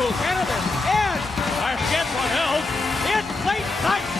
Michael Cannabis, and I forget what else. It's late night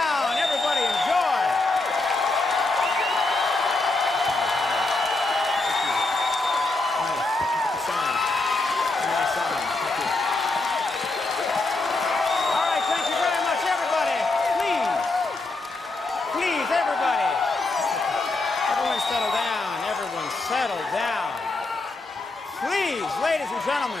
ladies and gentlemen.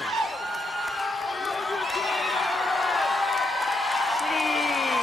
Sleep.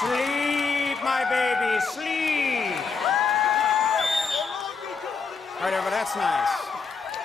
Sleep, my baby. Sleep. All right, everybody, that's nice.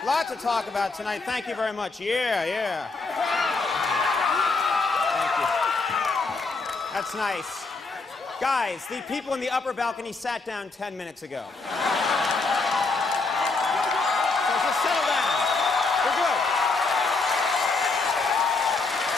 Lot to talk about tonight. Thank you very much. Yeah, yeah. Thank you. That's nice. Guys, the people in the upper balcony sat down 10 minutes ago. So just settle down. We're good.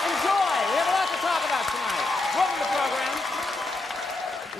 Enjoy. We have a lot to talk about tonight. Welcome to the program.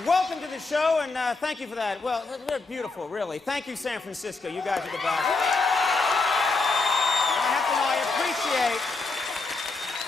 Welcome to the show, and uh, thank you for that. Well, they're beautiful, really. Thank you, San Francisco. You guys are the best. I have to know, I appreciate,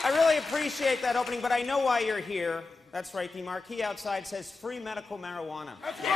I really appreciate that opening, but I know why you're here. That's right, the marquee outside says free medical marijuana. And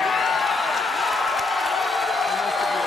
most of you,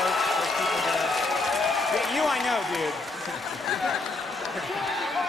those, those people there. Yeah, you I know, dude.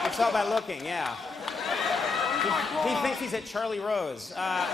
it's all by looking, yeah. He, he thinks he's at Charlie Rose. Uh,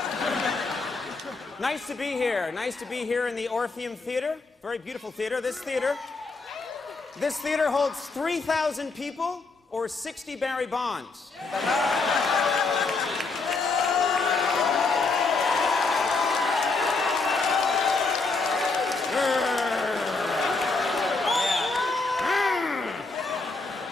nice to be here. Nice to be here in the Orpheum Theater. Very beautiful theater. This theater, this theater holds 3,000 people or 60 Barry Bonds.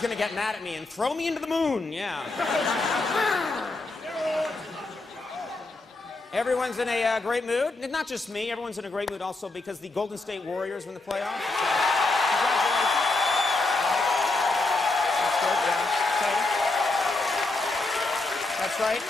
He's gonna get mad at me and throw me into the moon, yeah. Everyone's in a uh, great mood. Not just me, everyone's in a great mood also because the Golden State Warriors win the playoffs. Yeah. That's right.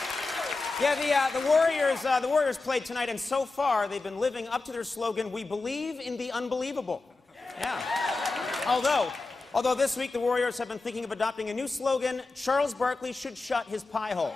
Yeah, the, uh, the Warriors, uh, the Warriors played tonight, and so far they've been living up to their slogan, "We believe in the unbelievable." Yeah. Although, although this week the Warriors have been thinking of adopting a new slogan: "Charles Barkley should shut his pie hole."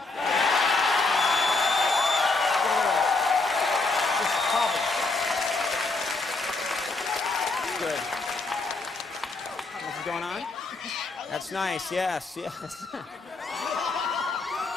This is problem. Good. What's going on? That's nice. Yes, yes.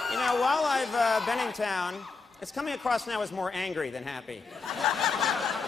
You know, while I've uh, been in town, it's coming across now as more angry than happy.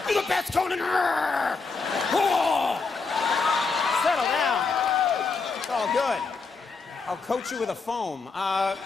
You're the best, Conan! Oh! Settle down. It's all good. I'll coat you with a foam. Uh,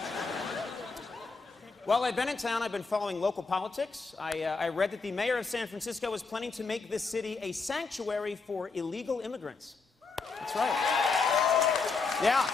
while I've been in town, I've been following local politics. I, uh, I read that the mayor of San Francisco is planning to make this city a sanctuary for illegal immigrants. That's right. Yeah.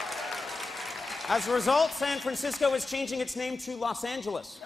As a result, San Francisco is changing its name to Los Angeles.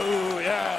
Ooh, yeah.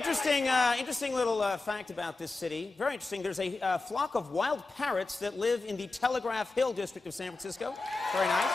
Interesting, uh, interesting little uh, fact about this city. Very interesting. There's a uh, flock of wild parrots that live in the Telegraph Hill district of San Francisco. Very nice.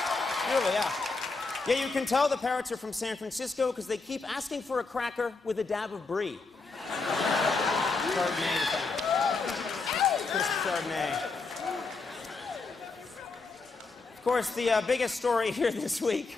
Beautiful, yeah. Yeah, you can tell the parrots are from San Francisco because they keep asking for a cracker with a dab of brie. Chardonnay, Chardonnay. Of course, the uh, biggest story here this week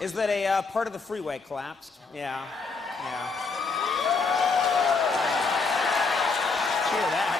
is that a uh, part of the freeway collapsed. Yeah, yeah. Hear that?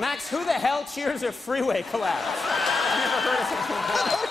Max, who the hell cheers a freeway collapse? I've never heard of something like.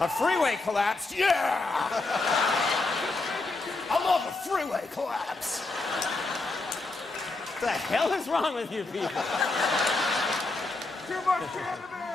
A freeway collapse? Yeah! I love a freeway collapse. What the hell is wrong with you people? Too much candy!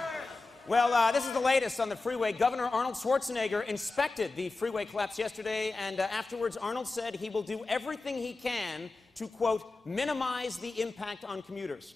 Well, uh, this is the latest on the freeway. Governor Arnold Schwarzenegger inspected the freeway collapse yesterday, and uh, afterwards, Arnold said he will do everything he can to, quote, minimize the impact on commuters.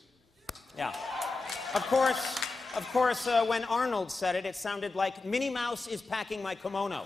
Yeah. Of course, of course, uh, when Arnold said it, it sounded like Minnie Mouse is packing my kimono.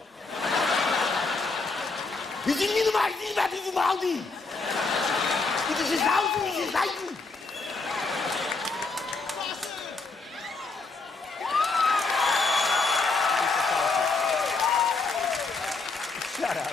Shut up.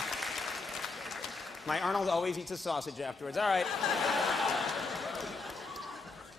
My Arnold always eats a sausage afterwards. All right.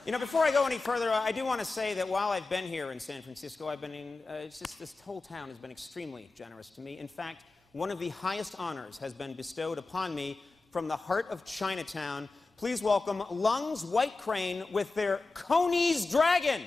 You know, before I go any further, I do want to say that while I've been here in San Francisco, I've been in, uh, it's just this whole town has been extremely generous to me. In fact, one of the highest honors has been bestowed upon me from the heart of Chinatown. Please welcome Leung's White Crane with their Coney's Dragon.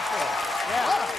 Yeah. Yeah.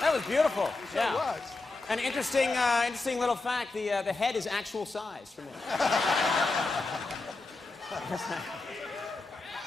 That was beautiful. yeah. was. An interesting, uh, interesting little fact: the uh, the head is actual size for me.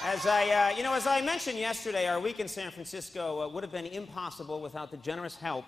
as I, uh, you know, as I mentioned yesterday, our week in San Francisco uh, would have been impossible without the generous help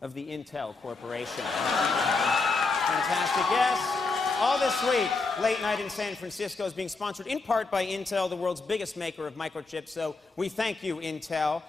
of the Intel Corporation. Fantastic guests. All this week, Late Night in San Francisco is being sponsored in part by Intel, the world's biggest maker of microchips. So we thank you, Intel.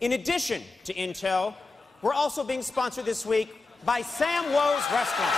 In addition to Intel, we're also being sponsored this week by Sam Wo's Restaurant.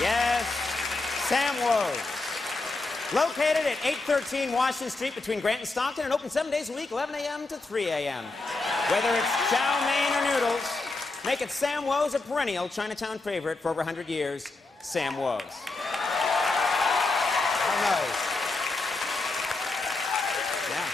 Yes, Sam Wo's. Located at 813 Washington Street between Grant and Stockton and open seven days a week, 11 a.m. to 3 a.m. Whether it's chow mein or noodles, make it Sam Wo's a perennial Chinatown favorite for over 100 years. Sam Wo's. Yeah.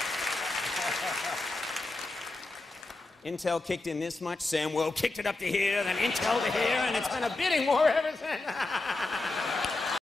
Intel kicked in this much, Sam Wo kicked it up to here, then Intel to here, and it's been a bidding war ever since.